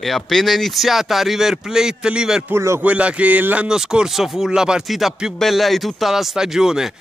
È appena iniziata River Plate Liverpool, quella che l'anno scorso fu la partita più bella di tutta la stagione.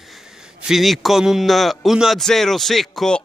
Finì con un 1-0 secco,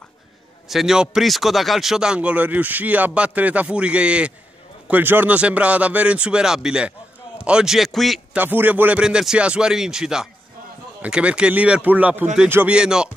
segnò Prisco da calcio d'angolo e riuscì a battere Tafuri che quel giorno sembrava davvero insuperabile. Oggi è qui, Tafuri vuole prendersi la sua rivincita, anche perché il Liverpool a punteggio pieno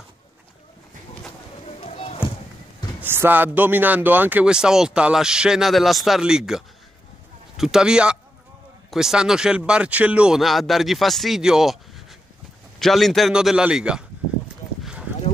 sta dominando anche questa volta la scena della Star League. Tuttavia, quest'anno c'è il Barcellona a dargli fastidio già all'interno della Lega.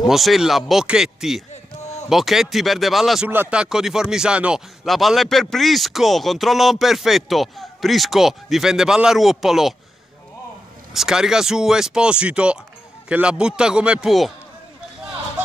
Mosella, Bocchetti. Bocchetti perde palla sull'attacco di Formisano. La palla è per Prisco, controllo non perfetto. Prisco difende palla Ruoppolo. Scarica su Esposito che la butta come può.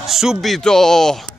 Subito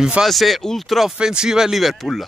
in fase ultra offensiva il Liverpool.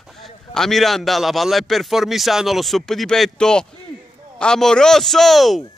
A Miranda la palla è per Formisano, lo stop di petto. Amoroso!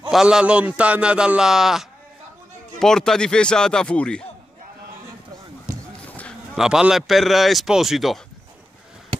Palla lontana dalla porta difesa da Tafuri. La palla è per Esposito.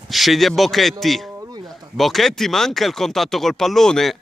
Sceglie Bocchetti. Bocchetti manca il contatto col pallone.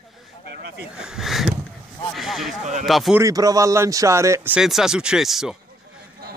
Tafuri prova a lanciare senza successo.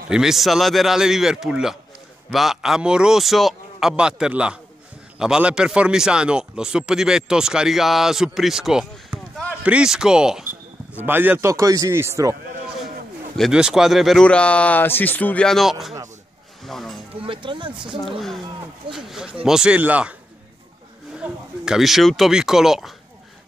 Rimessa laterale Liverpool. Va amoroso a batterla. La palla è per Formisano. Lo stop di petto scarica su Prisco. Prisco sbaglia il tocco di sinistro. Le due squadre per ora si studiano. Mosella capisce tutto piccolo.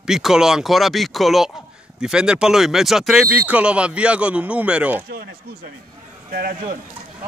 Piccolo, ancora piccolo. Difende il pallone in mezzo a tre. Piccolo va via con un numero. C'hai ragione.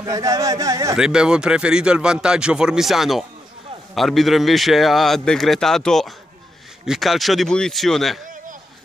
Dai, dai, dai, Avrebbe preferito il vantaggio Formisano. Arbitro invece ha decretato il calcio di punizione.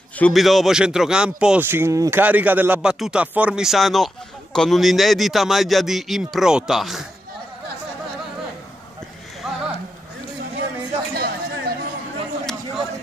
Subito dopo centrocampo si incarica della battuta Formisano con un'inedita maglia di improta.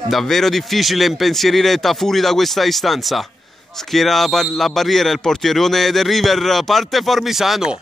Davvero difficile impensierire Tafuri da questa distanza. Schiera la barriera il portierone del River, parte Formisano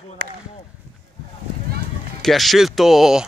che ha scelto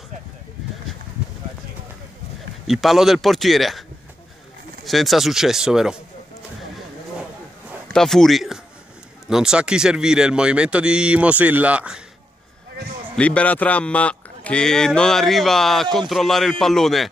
il palo del portiere senza successo però. Tafuri non sa chi servire, il movimento di Mosella libera Tramma che non arriva a controllare il pallone.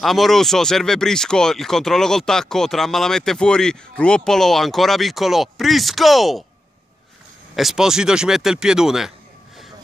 Amoroso, serve Prisco, il controllo col tacco, Tramma la mette fuori, Ruoppolo ancora piccolo, Prisco! Esposito ci mette il piedone.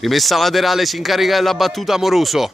Rimessa laterale, si incarica della battuta Amoroso.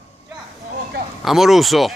Amoroso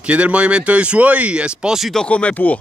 chiede il movimento dei suoi, Esposito come può.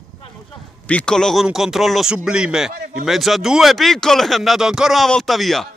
Piccolo con un controllo sublime, in mezzo a due, Piccolo è andato ancora una volta via.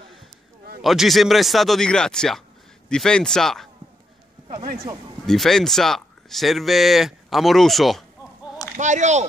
Oggi sembra stato di grazia. Difensa. Difensa serve Amoroso.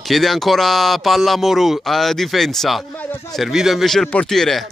Chiede ancora palla Amoroso, eh, difensa. Servito invece il portiere.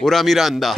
Ora Miranda.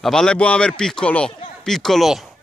La palla è buona per Piccolo. Piccolo.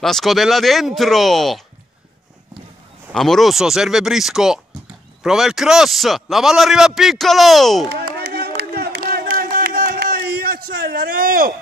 La scodella dentro. Amoroso serve Brisco. Prova il cross. La palla arriva a Piccolo.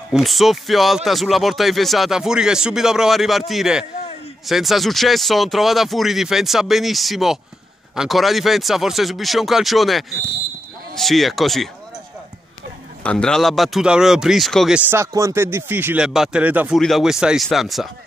Un soffio alta sulla porta difesata. Furi che subito prova a ripartire. Senza successo, non trovata Furi, difensa benissimo. Ancora difensa, forse subisce un calcione. Sì, è così. Andrà alla battuta proprio Prisco che sa quanto è difficile battere da Furi da questa distanza.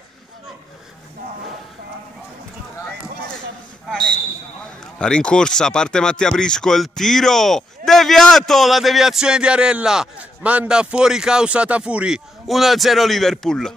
La rincorsa, parte Mattia Prisco, il tiro, deviato, la deviazione di Arella, manda fuori causa Tafuri, 1-0 Liverpool.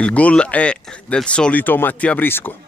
Il gol è del solito Mattia Prisco.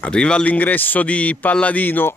Arriva all'ingresso di Palladino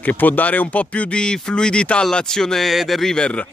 che può dare un po' più di fluidità all'azione del River.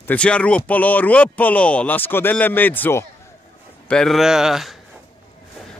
Attenzione a Ruoppolo, Ruoppolo, la scodella e mezzo per eh,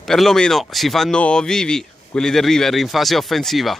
perlomeno si fanno vivi quelli del River in fase offensiva.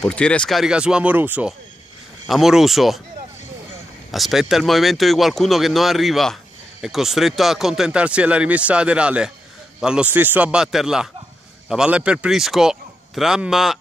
Portiere scarica su Amoroso. Amoroso aspetta il movimento di qualcuno che non arriva. È costretto a accontentarsi della rimessa laterale. Va lo stesso a batterla. La palla è per Prisco. Tramma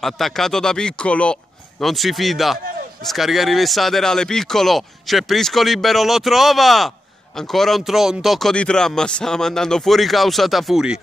attaccato da piccolo. Non si fida. scarica in rimessa laterale, piccolo, c'è Prisco libero, lo trova! Ancora un, un tocco di tramma, stava mandando fuori causa Tafuri.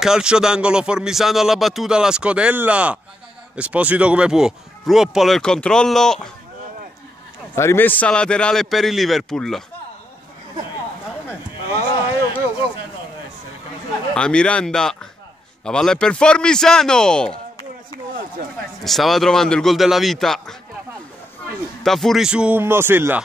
Calcio d'angolo, Formisano alla battuta, la scodella. Esposito come può. Ruoppolo il controllo. La rimessa laterale per il Liverpool. A Miranda. La palla è per Formisano. Stava trovando il gol della vita. Tafuri su Mosella.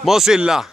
Mosella.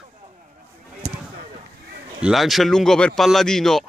Lancia il lungo per Palladino.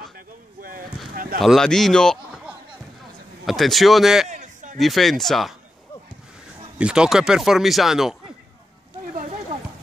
Palladino. Attenzione. Difensa. Il tocco è per Formisano.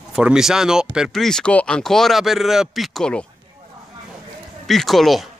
Formisano per Prisco. Ancora per Piccolo. Piccolo.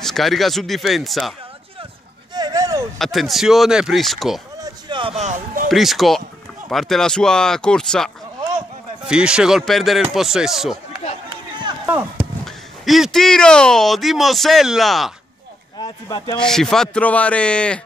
Scarica su difensa. Attenzione Prisco. Prisco parte la sua corsa. Finisce col perdere il possesso. Il tiro di Mosella. Si fa trovare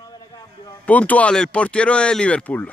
puntuale il portiere del Liverpool.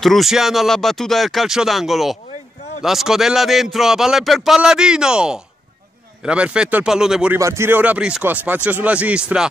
Trusiano alla battuta del calcio d'angolo. La scodella dentro, la palla è per Palladino. Era perfetto il pallone, può ripartire ora Prisco, ha spazio sulla sinistra.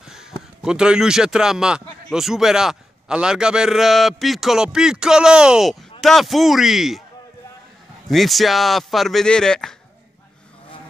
Contro di lui c'è Tramma, lo supera, allarga per Piccolo, Piccolo! Tafuri! Inizia a far vedere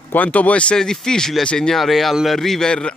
quanto può essere difficile segnare al River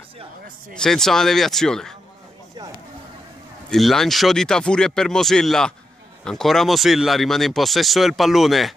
senza una deviazione. Il lancio di Tafuri è per Mosella. Ancora Mosella rimane in possesso del pallone.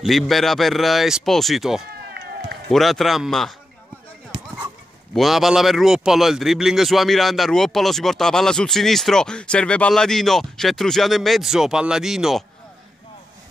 Libera per Esposito. Ora Tramma. Buona palla per Ruoppolo, il dribbling su Miranda, Ruoppolo si porta la palla sul sinistro, serve Palladino, c'è Trusiano in mezzo, Palladino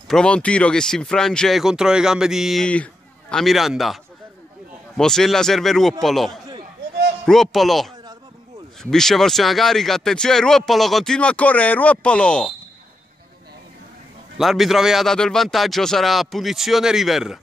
prova un tiro che si infrange contro le gambe di Amiranda. Mosella serve Ruoppolo. Ruoppolo subisce forse una carica, attenzione Ruoppolo continua a correre, Ruoppolo. L'arbitro aveva dato il vantaggio, sarà punizione River.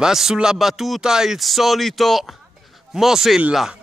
Va sulla battuta il solito Mosella.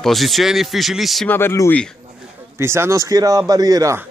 Posizione difficilissima per lui. Pisano schiera la barriera.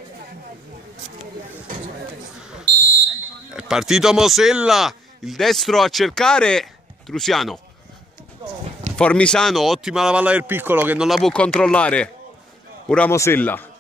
È partito Mosella, il destro a cercare Trusiano. Formisano, ottima la palla del piccolo che non la può controllare. Ora Mosella.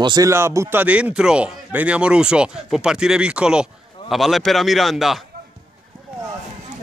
Mosella butta dentro. Bene Amoroso. Può partire piccolo. La palla è per Amiranda.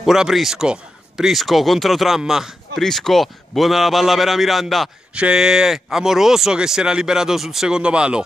Ora Prisco. Prisco contro Tramma. Prisco, buona la palla per Amiranda. C'è Amoroso che si era liberato sul secondo palo.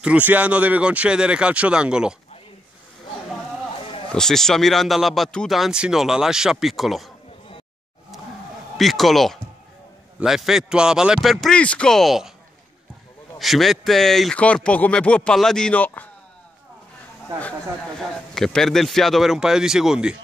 Trusiano deve concedere calcio d'angolo. Lo stesso Amiranda alla battuta, anzi no, la lascia a Piccolo. Piccolo. La effettua, la palla è per Prisco ci mette il corpo come può Palladino che perde il fiato per un paio di secondi.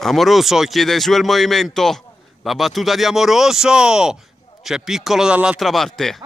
Amoroso chiede su il movimento. La battuta di Amoroso. C'è piccolo dall'altra parte.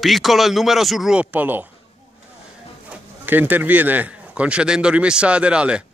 Piccolo il numero sul ruoppolo che interviene concedendo rimessa laterale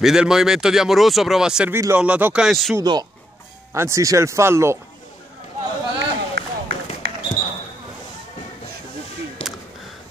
Vede il movimento di Amoroso, prova a servirlo, non la tocca nessuno. Anzi c'è il fallo.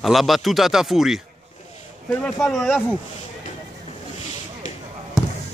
Alla battuta Tafuri. Ferma il pallone, Tafu.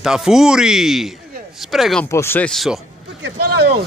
Tafuri! Spreca un possesso. Perché palla?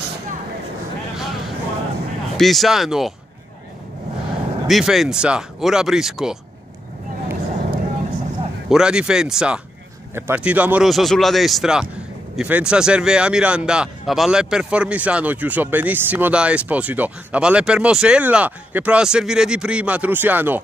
Pisano. Difensa. Ora Prisco. Ora difensa. È partito Amoroso sulla destra. Difensa serve a Miranda. La palla è per Formisano, chiuso benissimo da Esposito. La palla è per Mosella che prova a servire di prima Trusiano.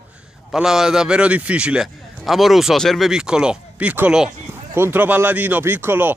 Palla davvero difficile. Amoroso serve piccolo. Piccolo contro Palladino, piccolo.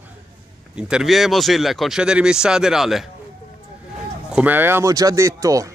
Interviene Mosella e concede rimessa laterale. Come avevamo già detto,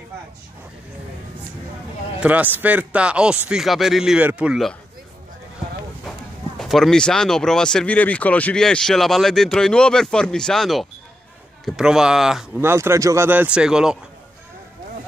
trasferta ostica per il Liverpool. Formisano prova a servire piccolo, ci riesce, la palla è dentro di nuovo per Formisano che prova un'altra giocata del secolo.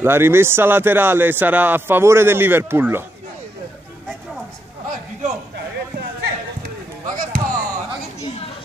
La rimessa laterale sarà a favore del Liverpool.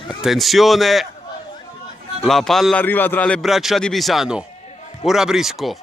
Attenzione, la palla arriva tra le braccia di Pisano. Ora Prisco.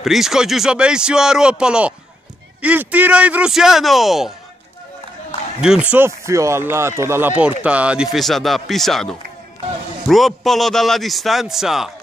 Prisco chiuso benissimo a Ruoppolo. Il tiro di Trusiano. Di un soffio al lato dalla porta difesa da Pisano. Ruoppolo dalla distanza.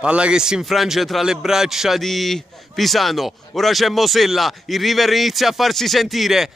Palla che si infrange tra le braccia di Pisano. Ora c'è Mosella. Il River inizia a farsi sentire.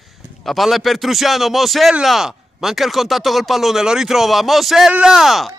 La palla è per Trusiano. Mosella. Manca il contatto col pallone. Lo ritrova. Mosella.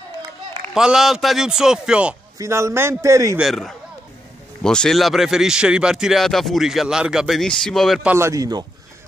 Palla alta di un soffio. Finalmente River. Mosella preferisce ripartire da Tafuri che allarga benissimo per Palladino.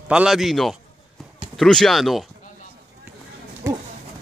Palladino. Trusiano.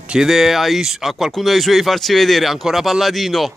Chiede ai, a qualcuno dei suoi di farsi vedere. Ancora Palladino.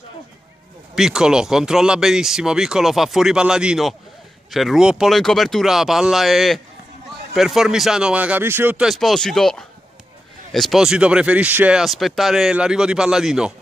Piccolo, controlla benissimo. Piccolo fa fuori Palladino. C'è Ruoppolo in copertura. La palla è per Formisano, ma capisce tutto Esposito. Esposito preferisce aspettare l'arrivo di Palladino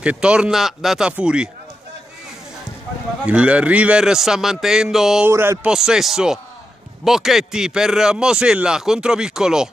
che torna da Tafuri. Il River sta mantenendo ora il possesso. Bocchetti per Mosella contro Piccolo.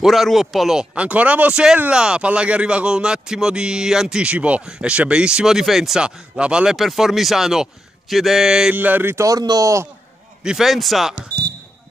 Ora Ruoppolo, ancora Mosella, palla che arriva con un attimo di anticipo, esce benissimo difesa, la palla è per Formisano, chiede il ritorno, difesa,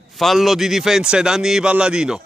fallo di difesa ai danni di Palladino.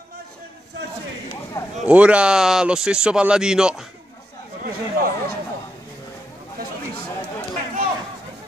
Ora lo stesso Palladino.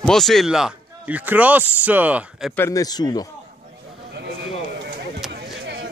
Mosella, il cross è per nessuno.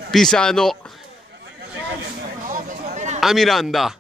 Pisano a Miranda.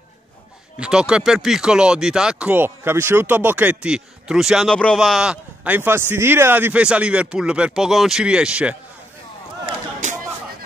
Il tocco è per piccolo, di tacco, capisce tutto a Bocchetti. Trusiano prova a infastidire la difesa Liverpool, per poco non ci riesce.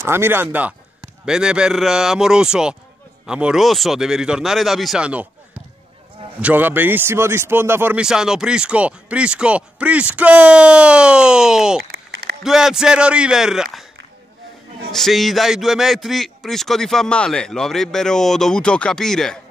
A Miranda, bene per Amoroso. Amoroso deve ritornare da Pisano. Gioca benissimo di sponda Formisano, Prisco, Prisco, Prisco! 2 a 0 River. Se gli dai due metri, Prisco ti fa male. Lo avrebbero dovuto capire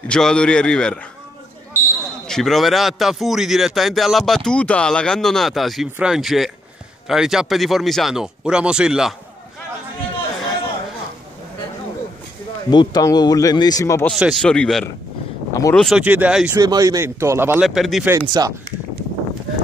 i giocatori del River. Ci proverà Tafuri direttamente alla battuta. La cannonata si infrange tra le chiappe di Formisano. Ora Mosella. Butta l'ennesimo possesso River. Amoroso chiede ai suoi movimenti. La palla è per difesa.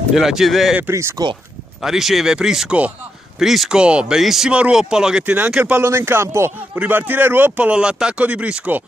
Gliela chiede Prisco. La riceve Prisco. Prisco, benissimo Ruoppolo che tiene anche il pallone in campo. Ripartire Ruoppolo, l'attacco di Prisco.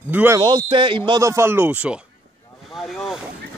Due volte in modo falloso.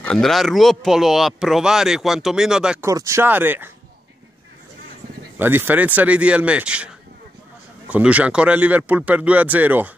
Andrà Ruoppolo a provare quantomeno ad accorciare la differenza reti del match. Conduce ancora il Liverpool per 2 a 0.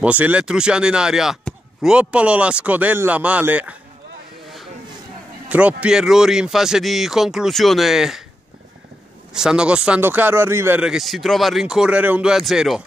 Mosella e Trusiano in aria. Ruoppolo la scodella male. Troppi errori in fase di conclusione stanno costando caro a River che si trova a rincorrere un 2-0.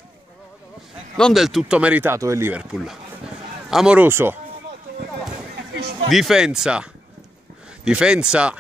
Non del tutto meritato del Liverpool. Amoroso. Difensa. Difensa.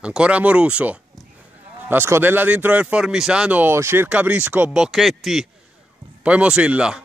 Ancora Amoroso. La scodella dentro del Formisano. Cerca Prisco. Bocchetti. Poi Mosella.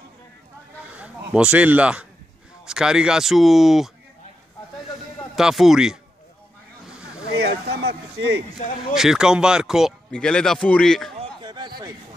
Mosella. Scarica su Tafuri. Cerca un varco, Michele Tafuri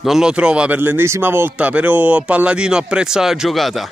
non lo trova per l'ennesima volta, però Palladino apprezza la giocata.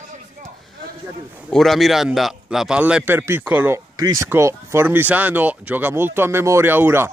Ora Miranda, la palla è per piccolo, Prisco, Formisano, gioca molto a memoria ora.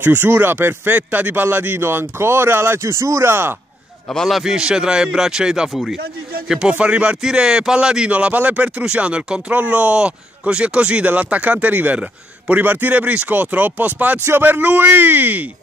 Chiusura perfetta di Palladino, ancora la chiusura. La palla finisce tra le braccia di Tafuri che può far ripartire Palladino, la palla è per Trusiano, il controllo così e così dell'attaccante River. Può ripartire Prisco, troppo spazio per lui!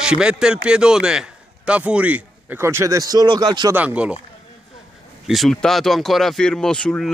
Ci mette il piedone Tafuri e concede solo calcio d'angolo. Risultato ancora fermo sul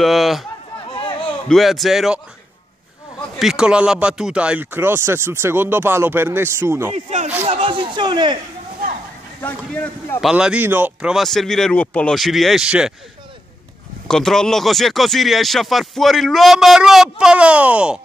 2 a 0. Piccolo alla battuta, il cross è sul secondo palo per nessuno. Palladino prova a servire Ruoppolo, ci riesce. Controllo così e così, riesce a far fuori l'uomo Ruoppolo!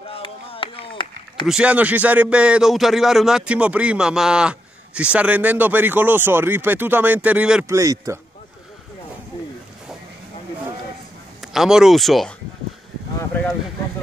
Trusiano ci sarebbe dovuto arrivare un attimo prima, ma si sta rendendo pericoloso ripetutamente River Plate. Amoroso.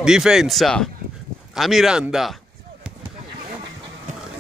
Difensa. A Miranda.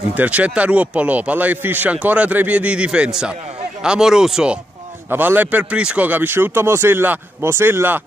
Intercetta Ruoppolo, palla che finisce ancora tra i piedi di difesa. Amoroso. La palla è per Prisco, capisce tutto Mosella. Mosella.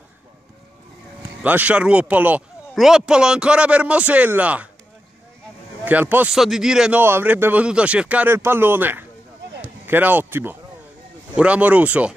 Lascia Ruoppolo. Ruoppolo ancora per Mosella. Che al posto di dire no avrebbe potuto cercare il pallone. Che era ottimo. Ora Amoroso.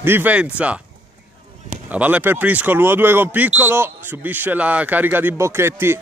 Difensa. La palla è per Prisco, l'1-2 con Piccolo. Subisce la carica di Bocchetti.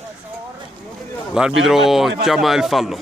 L'arbitro chiama il fallo.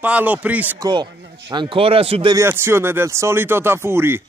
Palo Prisco, ancora su deviazione del solito Tafuri.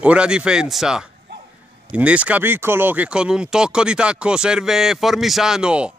Ora difensa. Innesca Piccolo che con un tocco di tacco serve Formisano.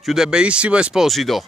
Chiude benissimo Esposito.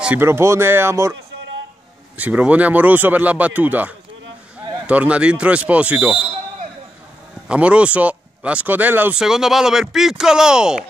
Si propone, amor... si propone Amoroso per la battuta. Torna dentro Esposito. Amoroso la scodella, un secondo palo per Piccolo!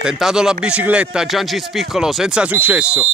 Tentato la bicicletta, Gianci Spiccolo, senza successo.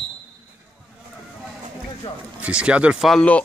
Fischiato il fallo.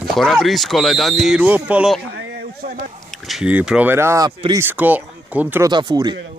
Ancora Priscolo ai danni di Ruoppolo. Ci proverà Prisco contro Tafuri.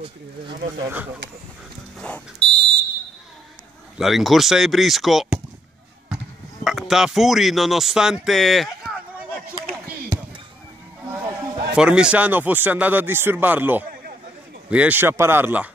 La rincorsa di Prisco. Tafuri nonostante Formisano fosse andato a disturbarlo riesce a pararla.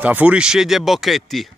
Tafuri sceglie Bocchetti.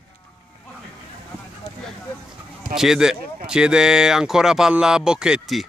Chiede, chiede ancora palla a Bocchetti.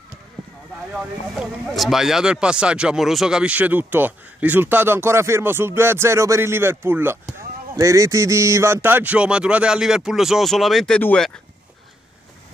Sbagliato il passaggio Amoroso capisce tutto risultato ancora fermo sul 2-0 per il Liverpool le reti di vantaggio maturate al Liverpool sono solamente due.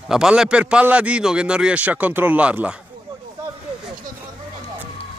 La palla è per Palladino che non riesce a controllarla.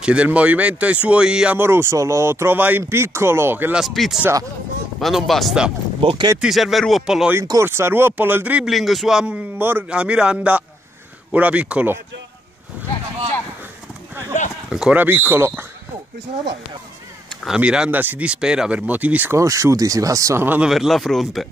Chiede il movimento ai suoi amoroso, lo trova in piccolo che la spizza, ma non basta. Bocchetti serve Ruoppolo, in corsa Ruoppolo, il dribbling su Amor a Miranda, ora piccolo. Ancora piccolo. A Miranda si dispera per motivi sconosciuti, si passa la mano per la fronte.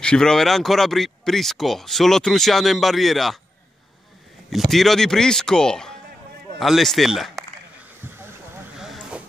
Ci proverà ancora Prisco, solo Trusiano in barriera. Il tiro di Prisco alle stelle.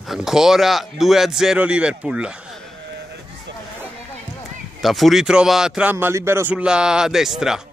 Ancora 2-0 Liverpool. Tafuri trova Tramma libero sulla destra.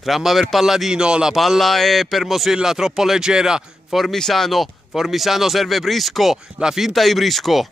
Tramma per Palladino, la palla è per Mosella, troppo leggera. Formisano Formisano serve Prisco, la finta di Prisco.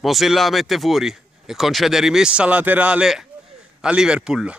Mosella la mette fuori e concede rimessa laterale a Liverpool.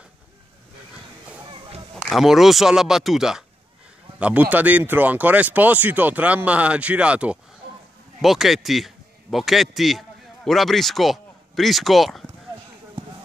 Amoroso alla battuta. La butta dentro, ancora Esposito, tramma girato. Bocchetti, Bocchetti, ora Prisco, Prisco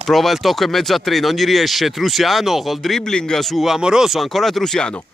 prova il tocco in mezzo a tre, non gli riesce. Trusiano col dribbling su Amoroso, ancora Trusiano.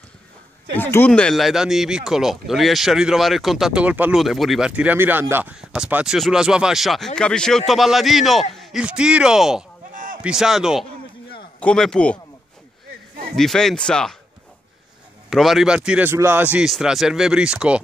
Il tunnel ai danni di piccolo, non riesce a ritrovare il contatto col pallone, può ripartire a Miranda, ha spazio sulla sua fascia, capisce tutto Palladino, il tiro, Pisano, come può, difensa, prova a ripartire sulla sinistra, serve Prisco,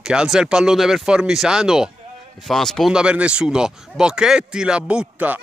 che alza il pallone per Formisano, fa una sponda per nessuno, Bocchetti la butta,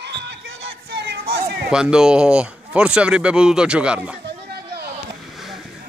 quando forse avrebbe potuto giocarla.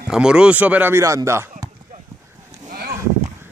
Amoroso per Amiranda.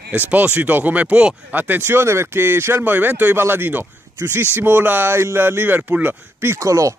Esposito come può. Attenzione perché c'è il movimento di Palladino. Chiusissimo la, il Liverpool. Piccolo.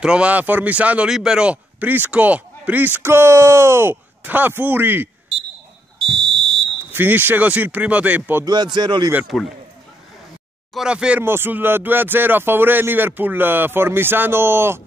Trova Formisano libero. Prisco. Prisco. Tafuri. Finisce così il primo tempo. 2-0 Liverpool. Ancora fermo sul 2-0 a favore del Liverpool. Formisano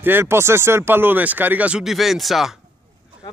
tiene il possesso del pallone. Scarica su difesa.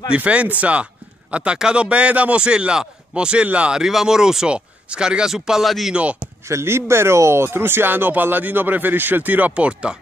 Difensa. Attaccato bene da Mosella. Mosella arriva Moroso. Scarica su Palladino. C'è libero. Trusiano. Palladino preferisce il tiro a porta.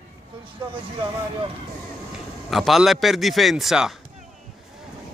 La palla è per difensa.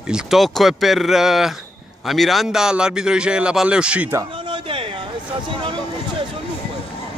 Il tocco è per uh, Amiranda. L'arbitro dice che la palla è uscita.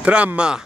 Tramma.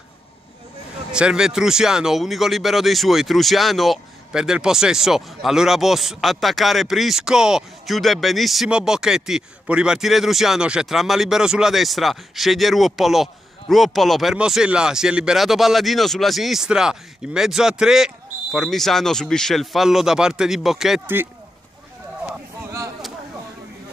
Serve Trusiano. Unico libero dei suoi. Trusiano perde il possesso, allora può attaccare Prisco, chiude benissimo Bocchetti, può ripartire Drusiano, c'è Tramma libero sulla destra, sceglie Ruoppolo, Ruoppolo per Mosella, si è liberato Palladino sulla sinistra, in mezzo a tre, Formisano subisce il fallo da parte di Bocchetti.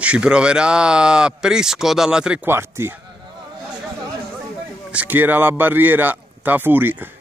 Ci proverà Prisco dalla tre quarti. Schiera la barriera Tafuri.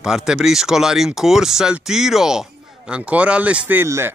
Parte Prisco la rincorsa, il tiro. Ancora alle stelle.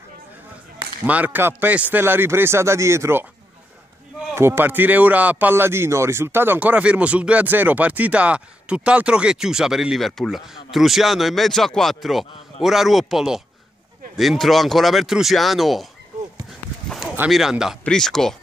Marca peste la ripresa da dietro. Può partire ora Palladino, risultato ancora fermo sul 2-0, partita tutt'altro che chiusa per il Liverpool. Trusiano in mezzo a 4, ora Ruoppolo, dentro ancora per Trusiano. A Miranda, Prisco,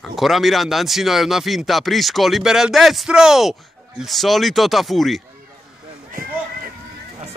ancora Miranda, anzi no è una finta, Prisco libera il destro, il solito Tafuri.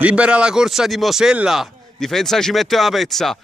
Libera la corsa di Mosella, difesa ci mette una pezza.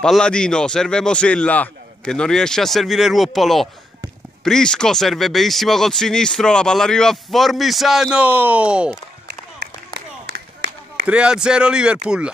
Palladino, serve Mosella, che non riesce a servire Ruoppolo. Prisco serve benissimo col sinistro, la palla arriva a Formisano. 3 a 0 Liverpool.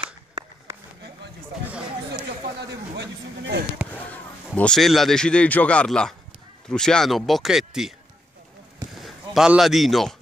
Mosella decide di giocarla. Trusiano, Bocchetti. Palladino.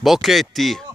Bocchetti.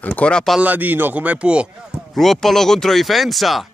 Ancora Palladino come può. Ruoppolo contro difensa.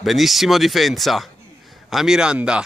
Benissimo difesa. A Miranda.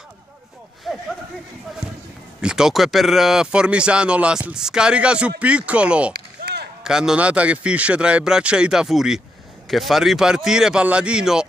Il tocco è per Formisano, la scarica su Piccolo. Cannonata che finisce tra le braccia di Tafuri. Che fa ripartire Palladino.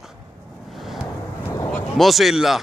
Mosella.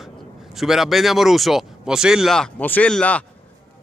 Supera bene Amoroso. Mosella, Mosella.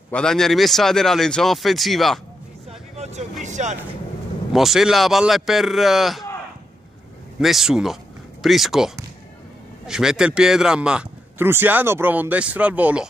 Guadagna rimessa laterale in zona offensiva. Mosella la palla è per nessuno. Prisco ci mette il piede dramma. Trusiano prova un destro al volo.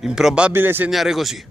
Improbabile segnare così.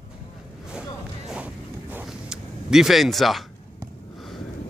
Difensa.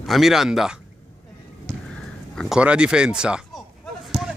A Miranda. Ancora difensa.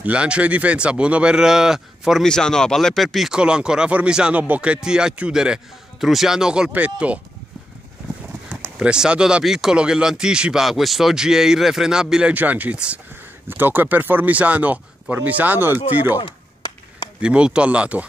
Lancio di difensa buono per Formisano. La palla è per piccolo. Ancora Formisano. Bocchetti a chiudere. Trusiano col petto. Pressato da piccolo che lo anticipa. Quest'oggi è irrefrenabile Giancic. Il tocco è per Formisano. Formisano e il tiro di molto a lato.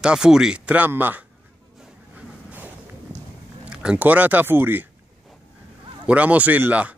Tafuri, Tramma. Ancora Tafuri. Ora Mosella.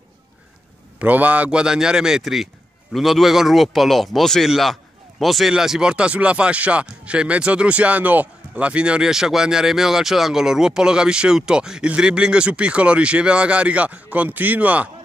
Prova a guadagnare metri. L'1-2 con Ruoppolo. Mosella. Mosella si porta sulla fascia. C'è in mezzo Drusiano. Alla fine non riesce a guadagnare meno calcio d'angolo. Ruoppolo capisce tutto. Il dribbling su piccolo riceve la carica. Continua.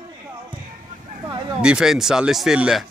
Difensa alle stelle.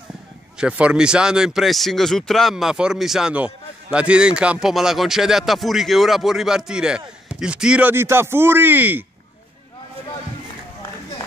C'è Formisano in pressing su Tramma. Formisano la tiene in campo ma la concede a Tafuri che ora può ripartire. Il tiro di Tafuri.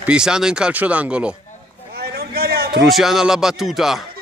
Pisano in calcio d'angolo. Trusiano alla battuta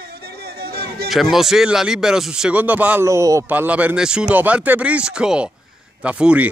c'è Mosella libero sul secondo pallo palla per nessuno parte Prisco Tafuri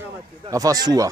la fa sua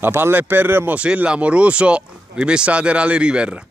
la palla è per Mosella amoroso rimessa laterale River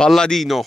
Palladino.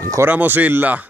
Ancora Mosella.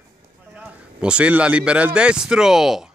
Mosella libera il destro.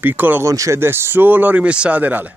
Piccolo concede solo rimessa laterale.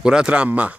Ora Tramma.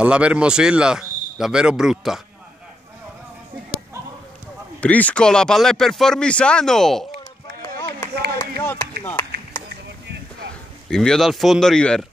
Palla per Mosella, davvero brutta. Prisco, la palla è per Formisano. Invio dal fondo River.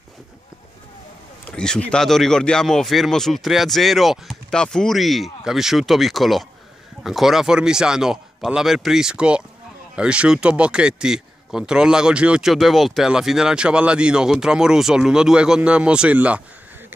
Risultato ricordiamo fermo sul 3-0, Tafuri, capisce tutto piccolo. Ancora Formisano, palla per Prisco, capisce tutto Bocchetti. Controlla col ginocchio due volte, alla fine lancia Palladino contro Amoroso, l'1-2 con Mosella,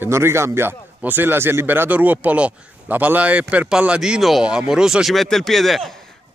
che non ricambia. Mosella si è liberato Ruoppolo, la palla è per Palladino, Amoroso ci mette il piede.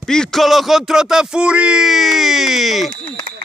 Piccolo contro Tafuri!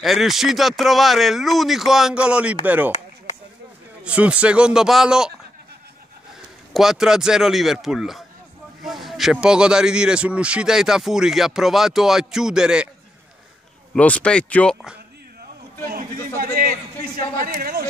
È riuscito a trovare l'unico angolo libero sul secondo palo 4-0 Liverpool c'è poco da ridire sull'uscita di Tafuri che ha provato a chiudere lo specchio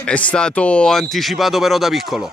è stato anticipato però da piccolo.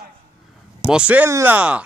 Mosella!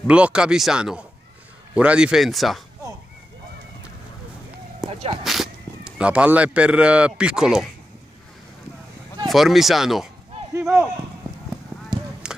Blocca Pisano. Ora difensa. La palla è per eh, Piccolo. Formisano.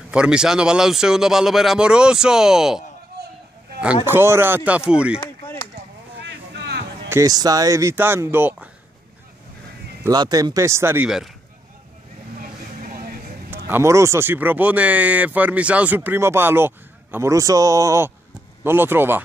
Formisano palla sul secondo pallo per Amoroso. Ancora Tafuri che sta evitando la tempesta River. Amoroso si propone Formisano sul primo palo. Amoroso non lo trova.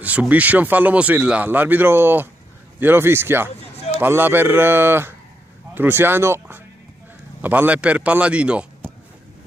Subisce un fallo Mosella. L'arbitro glielo fischia. Palla per Trusiano la palla è per Palladino.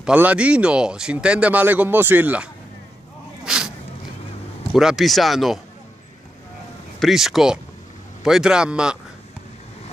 Palladino si intende male con Mosella. Ora Pisano. Prisco. Poi Tramma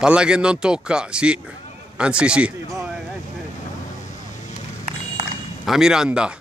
palla che non tocca sì anzi sì a Miranda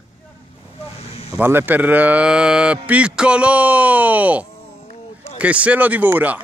la palla è per uh, Piccolo che se lo divora.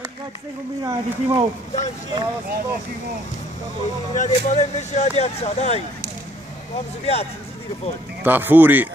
Tafuri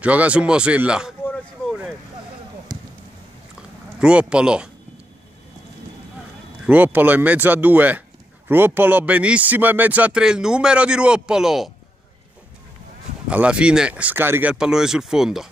gioca su Mosella. Ruoppolo. Ruoppolo in mezzo a due. Ruoppolo benissimo in mezzo a tre. Il numero di Ruoppolo. Alla fine scarica il pallone sul fondo.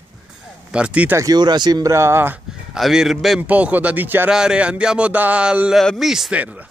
Partita che ora sembra aver ben poco da dichiarare. Andiamo dal mister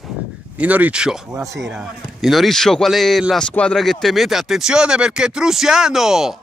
Nino Riccio. Buonasera. Nino Riccio, qual è la squadra che temete? Attenzione perché Trusiano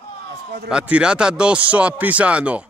ha tirato addosso a Pisano.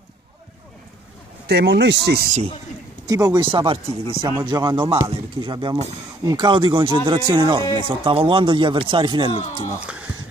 Temo noi stessi, tipo questa partita che stiamo giocando male perché abbiamo un calo di concentrazione enorme, sottovalutando gli avversari fino all'ultimo.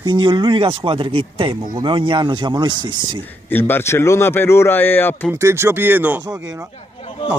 Quindi io l'unica squadra che temo, come ogni anno, siamo noi stessi. Il Barcellona per ora è a punteggio pieno. so che no,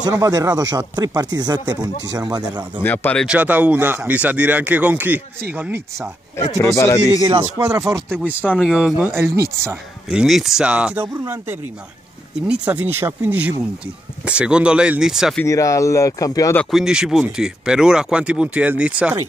se non vado errato c'ha tre partite, sette punti, se non vado errato. Ne ha pareggiata una, Esatto. mi sa dire anche con chi. Sì, con Nizza. E ti posso dire che la squadra forte quest'anno è il Nizza. Il Nizza, Ti do pure un'anteprima. Il Nizza finisce a 15 punti. secondo lei il Nizza finirà il campionato a 15 punti. Per ora a quanti punti è il Nizza? 3.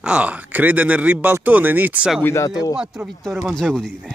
Ah, crede nel ribaltone Nizza guidato quattro vittorie consecutive.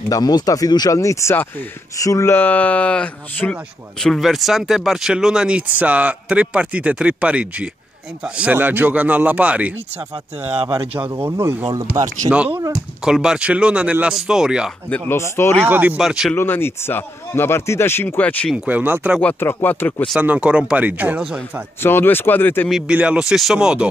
dà molta fiducia al Nizza sul, eh, sul, sul versante Barcellona-Nizza tre partite, tre pareggi. Infatti- Se la Ni- giocano alla pari. Nizza ha, fatto, ha pareggiato con noi col No, Barcellona. col Barcellona nella storia, E con lo la- storico Ah, di sì. Barcellona-Nizza. Una partita 5 a 5, un'altra 4 a 4 e quest'anno ancora un pareggio. Eh, lo so, infatti. Sono due squadre temibili allo stesso modo.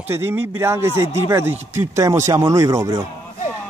Tutte temibili, anche se ti ripeto, più temo siamo noi proprio.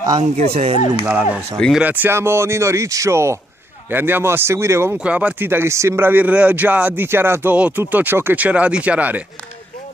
Anche se è lunga la cosa. Ringraziamo Nino Riccio e andiamo a seguire comunque una partita che sembra aver già dichiarato tutto ciò che c'era da dichiarare.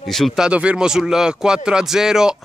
Risultato fermo sul 4 a 0.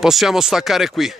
Possiamo staccare qui.